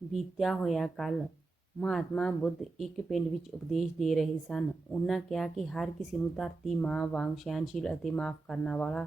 ਬੀਤਿਆ ਹੋਇਆ ਕੱਲ੍ਹ ਮਹਾਤਮਾ ਬੁੱਧ ਇੱਕ ਪਿੰਡ ਵਿੱਚ ਉਪਦੇਸ਼ ਦੇ ਰਹੇ ਸਨ। ਉਹਨਾਂ ਕਿਹਾ ਕਿ ਹਰ ਕਿਸੇ ਨੂੰ ਧਰਤੀ ਮਾਂ ਵਾਂਗ ਸਹਿਣਸ਼ੀਲ ਅਤੇ ਮਾਫ਼ ਕਰਨ ਵਾਲਾ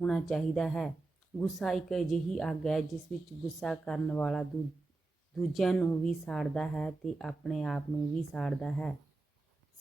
ਹੋਣਾ ਚਾਹੀਦਾ ਹੈ। ਗੁੱਸਾ ਇੱਕ ਅਜਿਹੀ ਅੱਗ ਹੈ ਜਿਸ ਵਿੱਚ ਗੁੱਸਾ ਕਰਨ ਵਾਲਾ ਦੂਜਿਆਂ ਨੂੰ ਵੀ ਸਾੜਦਾ ਹੈ ਤੇ ਆਪਣੇ ਆਪ ਨੂੰ ਵੀ ਸਾੜਦਾ ਹੈ।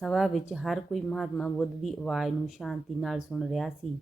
ਸਭਾ ਵਿੱਚ ਹਰ ਕੋਈ ਮਹਾਤਮਾ ਬੁੱਧ ਦੀ ਆਵਾਜ਼ ਨੂੰ ਸ਼ਾਂਤੀ ਨਾਲ ਸੁਣ ਰਿਹਾ ਸੀ।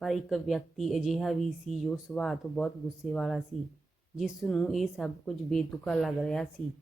ਪਰ ਇੱਕ ਵਿਅਕਤੀ ਅਜਿਹਾ ਵੀ ਸੀ ਜੋ ਸੁਭਾਅ ਤੋਂ ਬਹੁਤ ਗੁੱਸੇ ਵਾਲਾ ਸੀ, ਜਿਸ ਨੂੰ ਇਹ ਸਭ ਕੁਝ ਬੇਤੁਕਾ ਲੱਗ ਰਿਹਾ ਸੀ।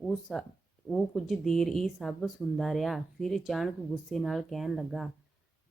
ਉਹ ਉਹ ਕੁਝ ਦੇਰ ਇਹ ਸਭ ਸੁਣਦਾ ਰਿਹਾ, ਫਿਰ ਅਚਾਨਕ ਗੁੱਸੇ ਨਾਲ ਕਹਿਣ ਲੱਗਾ,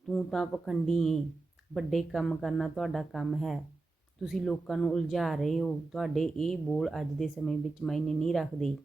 "ਤੂੰ ਤਾਂ ਪਖੰਡੀ ਏ ਵੱਡੇ ਕੰਮ ਕਰਨਾ ਤੁਹਾਡਾ ਕੰਮ ਹੈ। ਤੁਸੀਂ ਲੋਕਾਂ ਨੂੰ ਉਲਝਾ ਰਹੇ ਹੋ। ਤੁਹਾਡੇ ਇਹ ਬੋਲ ਅੱਜ ਦੇ ਸਮੇਂ ਵਿੱਚ ਮਾਇਨੇ ਨਹੀਂ ਰੱਖਦੇ।"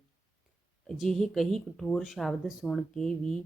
ਅਜਿਹੇ ਕਈ ਕਠੋਰ ਸ਼ਬਦ ਸੁਣ ਕੇ ਵੀ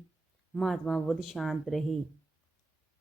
ਮਹਾਤਮਾ ਬੁੱਧ ਸ਼ਾਂਤ ਰਹੇ।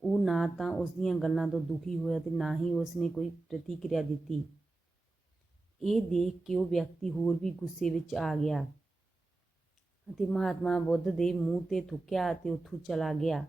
ਉਹ ਨਾ ਤਾਂ ਉਸ ਦੀਆਂ ਗੱਲਾਂ ਤੋਂ ਦੁਖੀ ਹੋਇਆ ਤੇ ਨਾ ਹੀ ਉਸ ਨੇ ਕੋਈ ਪ੍ਰਤੀਕਿਰਿਆ ਦਿੱਤੀ। ਇਹ ਦੇਖ ਕੇ ਉਹ ਵਿਅਕਤੀ ਹੋਰ ਵੀ ਗੁੱਸੇ ਵਿੱਚ ਆ ਗਿਆ ਅਤੇ ਮਹਾਤਮਾ ਬੁੱਧ ਦੇ ਮੂੰਹ 'ਤੇ ਥੁੱਕਿਆ ਅਤੇ ਉੱਥੋਂ ਚਲਾ ਗਿਆ।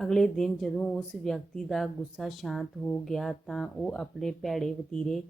ਅਗਲੇ ਦਿਨ ਜਦੋਂ ਉਸ ਵਿਅਕਤੀ ਦਾ ਗੁੱਸਾ ਸ਼ਾਂਤ ਹੋ ਗਿਆ ਤਾਂ ਉਹ ਆਪਣੇ ਭੈੜੇ ਵਤੀਰੇ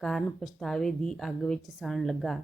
ਕਾਰਨ ਪਛਤਾਵੇ ਦੀ ਅੱਗ ਵਿੱਚ ਸੜਨ ਲੱਗਾ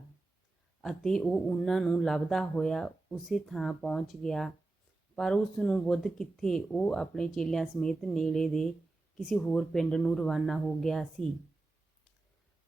ਅਤੇ ਉਹ ਉਹਨਾਂ ਨੂੰ ਲੱਭਦਾ ਹੋਇਆ ਉਸੇ ਥਾਂ ਪਹੁੰਚ ਗਿਆ। ਪਰ ਉਸ ਨੂੰ ਬੁੱਧ ਕਿੱਥੇ, ਉਹ ਆਪਣੇ ਚੇਲਿਆਂ ਸਮੇਤ ਨੇੜੇ ਦੇ ਕਿਸੇ ਹੋਰ ਪਿੰਡ ਨੂੰ ਰਵਾਨਾ ਹੋ ਗਿਆ ਸੀ।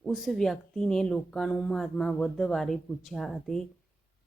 ਉਸ ਵਿਅਕਤੀ ਨੇ ਲੋਕਾਂ ਨੂੰ ਮਹਾਤਮਾ ਬੁੱਧ ਬਾਰੇ ਪੁੱਛਿਆ ਅਤੇ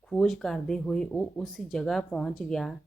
ਖੋਜ ਕਰਦੇ ਹੋਏ ਉਹ ਉਸ ਜਗ੍ਹਾ ਪਹੁੰਚ ਗਿਆ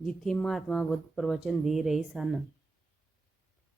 ਜਿੱਥੇ ਮਹਾਤਮਾ ਬੁੱਧ ਪ੍ਰਵਚਨ ਦੇ ਰਹੇ ਸਨ।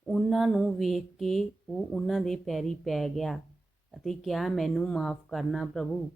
ਉਹਨਾਂ ਨੂੰ ਵੇਖ ਕੇ ਉਹ ਉਹਨਾਂ ਦੇ ਪੈਰੀ ਪੈ ਗਿਆ ਅਤੇ ਕਿਹਾ, "ਮੈਨੂੰ ਮਾਫ਼ ਕਰਨਾ ਪ੍ਰਭੂ।"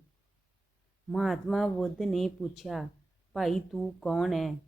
ਮਹਾਤਮਾ ਬੁੱਧ ਨੇ ਪੁੱਛਿਆ, "ਭਾਈ ਤੂੰ ਕੌਣ ਹੈ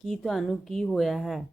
ਕੀ ਤੁਹਾਨੂੰ ਕੀ ਹੋਇਆ ਹੈ?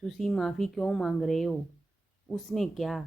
ਤੁਸੀਂ ਮਾਫ਼ੀ ਕਿਉਂ ਮੰਗ ਰਹੇ ਹੋ?" ਉਸ ਨੇ ਕਿਹਾ,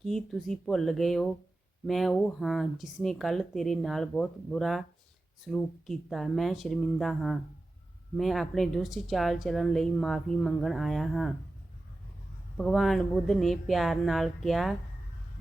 "ਕੀ ਤੁਸੀਂ ਭੁੱਲ ਗਏ ਹੋ? ਮੈਂ ਉਹ ਹਾਂ ਜਿਸਨੇ ਕੱਲ੍ਹ ਤੇਰੇ ਨਾਲ ਬਹੁਤ ਬੁਰਾ ਸਲੂਕ ਕੀਤਾ। ਮੈਂ ਸ਼ਰਮਿੰਦਾ ਹਾਂ। ਮੈਂ ਆਪਣੇ ਦੁਸ਼ਟ ਚਾਲ-ਚਲਣ ਲਈ ਮਾਫ਼ੀ ਮੰਗਣ ਆਇਆ ਹਾਂ।" ਭਗਵਾਨ ਬੁੱਧ ਨੇ ਪਿਆਰ ਨਾਲ ਕਿਹਾ,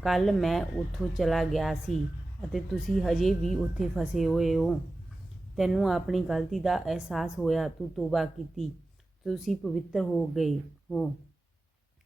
"ਕੱਲ੍ਹ ਮੈਂ ਉੱਥੋਂ ਚਲਾ ਗਿਆ ਸੀ ਅਤੇ ਤੁਸੀਂ ਹਜੇ ਵੀ ਉੱਥੇ ਫਸੇ ਹੋਏ ਹੋ। ਤੈਨੂੰ ਆਪਣੀ ਗ਼ਲਤੀ ਦਾ ਅਹਿਸਾਸ ਹੋਇਆ, ਤੂੰ ਤੋਬਾ ਕੀਤੀ ਤੁਸੀਂ ਪਵਿੱਤਰ ਹੋ ਗਏ ਹੋ।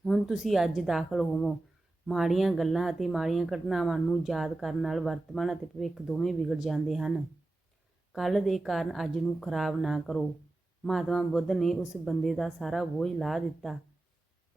ਹੁਣ ਤੁਸੀਂ ਅੱਜ ਦਾਖਲ ਹੋਵੋ।" ਮਾੜੀਆਂ ਗੱਲਾਂ ਅਤੇ ਮਾੜੀਆਂ ਘਟਨਾਵਾਂ ਨੂੰ ਯਾਦ ਕਰਨ ਨਾਲ ਵਰਤਮਾਨ ਅਤੇ ਭਵਿੱਖ ਦੋਵੇਂ ਵਿਗੜ ਜਾਂਦੇ ਹਨ। ਕੱਲ੍ਹ ਦੇ ਕਾਰਨ ਅੱਜ ਨੂੰ ਖ਼ਰਾਬ ਨਾ ਕਰੋ। ਮਹਾਤਮਾ ਬੁੱਧ ਨੇ ਉਸ ਬੰਦੇ ਦਾ ਸਾਰਾ ਬੋਝ ਲਾ ਦਿੱਤਾ।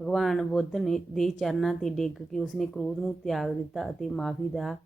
ਭਗਵਾਨ ਬੁੱਧ ਨੇ ਦੇ ਚਰਨਾਂ 'ਤੇ ਡਿੱਗ ਕੇ ਉਸਨੇ ਕ੍ਰੋਧ ਨੂੰ ਤਿਆਗ ਦਿੱਤਾ ਅਤੇ ਮਾਫ਼ੀ ਦਾ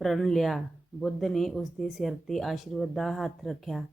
ਪ੍ਰਣ ਲਿਆ। ਬੁੱਧ ਨੇ ਉਸ ਦੇ ਸਿਰ 'ਤੇ ਆਸ਼ੀਰਵਾਦ ਦਾ ਹੱਥ ਰੱਖਿਆ।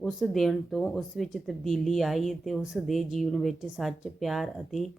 ਉਸ ਦਿਨ ਤੋਂ ਉਸ ਵਿੱਚ ਤਬਦੀਲੀ ਆਈ ਅਤੇ ਉਸ ਦੇ ਜੀਵਨ ਵਿੱਚ ਸੱਚ, ਪਿਆਰ ਅਤੇ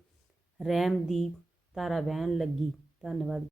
ਰਹਿਮ ਦੀ ਧਾਰਾ ਵਹਿਣ ਲੱਗੀ। ਧੰਨਵਾਦ।